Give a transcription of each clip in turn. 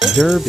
Derby.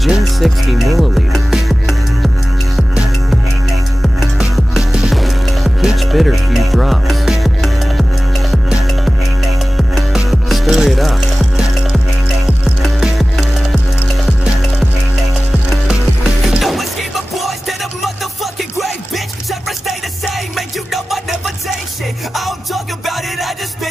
Gin 60 milliliters. Peach bitter few drops. Stir it up.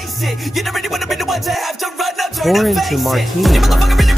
face it. You never really want to be the one to have to run up to Pour into Martini.